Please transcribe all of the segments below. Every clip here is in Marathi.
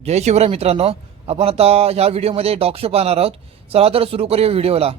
जय शिवराय मित्रांनो आपण आता ह्या व्हिडिओमध्ये डॉग शो पाहणार आहोत. चला तर सुरू करूया व्हिडिओला.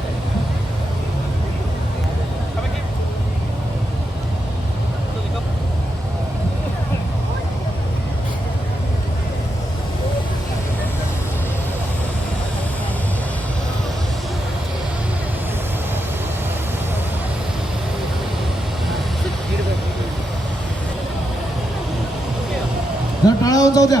जरा टाळावर जाऊ द्या.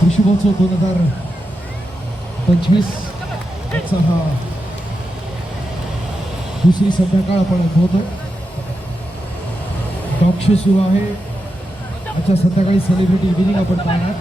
कृषी महोत्सव दोन हजार पंचवीस चा हा दुसरी संध्याकाळ आपण अनुभवतो टॉक शो सुरू आहे. आजच्या संध्याकाळी सेलिब्रिटी इव्हिनिंग आपण पाहणार.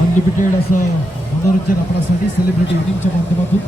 अनलिमिटेड असं मनोरंजन आपल्यासाठी सेलिब्रिटी इव्हिनिंगच्या माध्यमातून.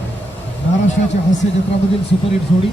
महाराष्ट्राच्या हास्य जत्रामधील सुपरहिट जोडी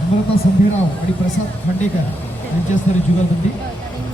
अमृता संभेराव आणि प्रसाद खांडेकर यांची असणारी जुगलबंदी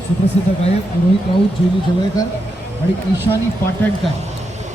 सुप्रसिद्ध गायक रोहित राऊत जुली जवळेकर आणि ईशानी पाटणकर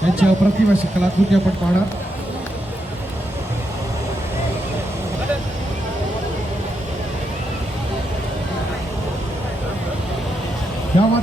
यांच्या अप्रतिम अशी कलाकृती आपण पाहणार.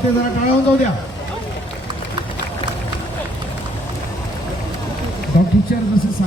माते जरा टाळावून जाऊ द्या डॉक्टर जसे.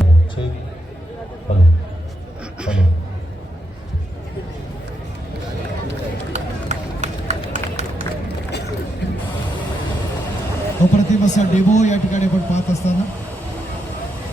अप्रतिम असा डेमो या ठिकाणी आपण पाहत असताना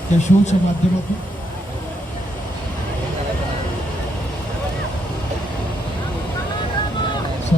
त्या शोच्या माध्यमातून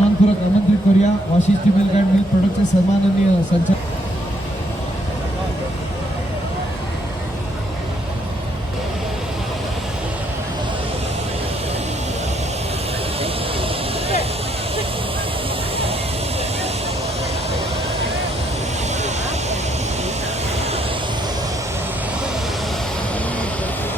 सन्मानपूर्वक आमंत्रित करूया वाशिष्ठी मिल्क अँड मिल्क प्रोडक्टचे सन्माननीय संचालक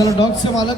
चला डॉग्सचे मालक.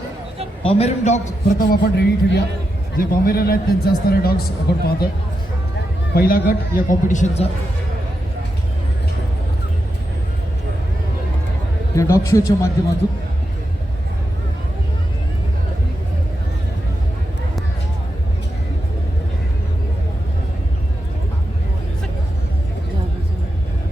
पॉमेरियन डॉग्स प्रथम आपण रेडी ठेवूया. जे पॉमेरियन आहेत त्यांचे असणारे डॉग्स आपण पाहतोय. पहिला गट या कॉम्पिटिशनचा या डॉग शोच्या माध्यमातून.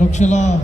या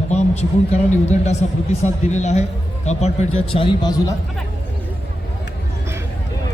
तमाम चिपळूणकरांनी उदंड असा प्रतिसाद दिलेला आहे. अपार्टमेंटच्या चारही बाजूला.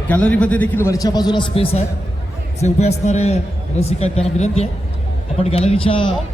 गॅलरीमध्ये देखील वरच्या बाजूला स्पेस आहे. जे उभे असणारे रसिक आहेत त्यांना विनंती आहे. आपण गॅलरीच्या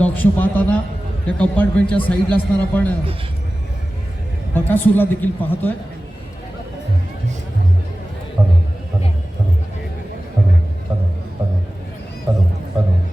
डॉग शो पाहताना त्या कंपार्टमेंटच्या साईडला असताना आपण बकासूरला देखील पाहतोय.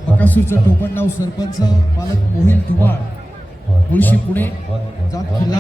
बकासूरचं टोपण नाव सरपंच पालक मोहिल धुमाळ मुळशी पुणे जात खिल्ला.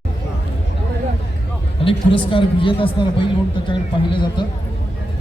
अनेक पुरस्कार विजेता असणारा बैल म्हणून त्याच्याकडे पाहिलं जातं.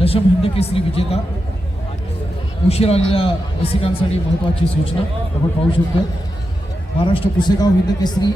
दशम हिंद केसरी विजेता. उशीर आलेल्या रसिकांसाठी महत्त्वाची सूचना आपण पाहू शकतो. महाराष्ट्र पुसेगाव हिंद केसरी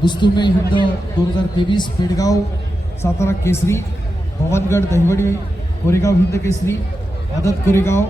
बुस्तुमे हिंद दोन हजार तेवीस पेडगाव सातारा केसरी भवानगड दहिवडी कोरेगाव हिंद केसरी आदत कोरेगाव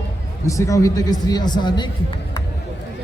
पुसेगाव हिंद केसरी असं अनेक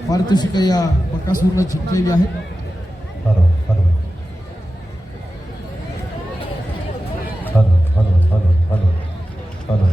पारितोषिकं या पक्कासूरनं जिंकलेली आहेत. हॅलो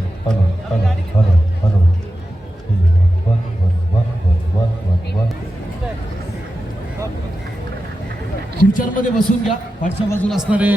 खुर्च्यांमध्ये बसून घ्या. पाठच्या बाजूला असणारे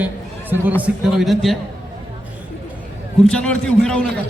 सर्व रसिक त्यांना विनंती आहे. खुर्च्यांवरती उभे राहू नका.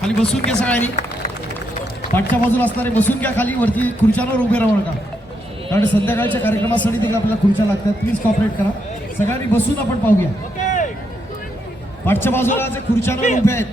खाली बसून घ्या सगळ्यांनी. पाठच्या बाजूला असणारे बसून घ्या खाली. वरती खुर्च्यांवर उभे राहू नका. कारण संध्याकाळच्या कार्यक्रमासाठी देखील आपल्याला खुर्च्या लागतात. प्लीज कॉपरेट करा. सगळ्यांनी बसून आपण पाहूया. पाठच्या बाजूला जे खुर्च्यांवर उभे आहेत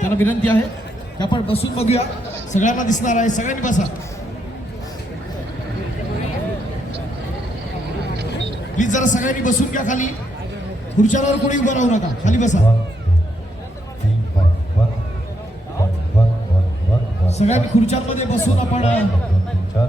त्यांना विनंती आहे आपण बसून बघूया. सगळ्यांना दिसणार आहे. सगळ्यांनी बसा. प्लीज जरा सगळ्यांनी बसून घ्या खाली. खुर्च्यांवर कोणी उभं राहू नका. खाली बसा. सगळ्यांनी खुर्च्यांमध्ये बसून आपण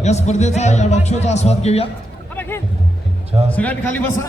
या स्पर्धेचा या डॉग शोचा आस्वाद घेऊया. सगळ्यांनी खाली बसा.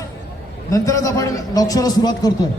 नंतरच आपण डॉग शोला सुरुवात करतोय.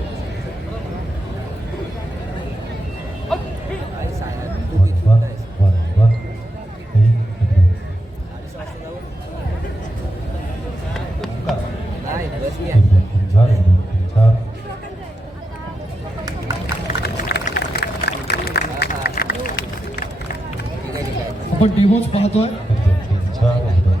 आपण डेमोच पाहतोय. एक दोन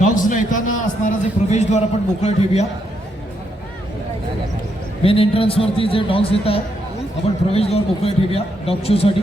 डॉग्सला येताना असणारा जे प्रवेशद्वार आपण मोकळं ठेवूया. मेन एंट्रन्स वरती जे डॉग्स येत आहे आपण प्रवेशद्वार मोकळं ठेवूया डॉग शो साठी.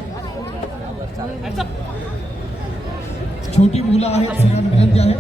छोटी मुलं आहेत सगळ्यांना विनंती आहे.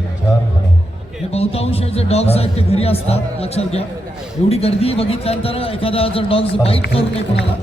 हे बहुतांश जे डॉग्स आहेत ते घरी असतात. लक्षात घ्या. एवढी गर्दी बघितल्यानंतर एखादा जर डॉग्स बाईट करू नये कोणाला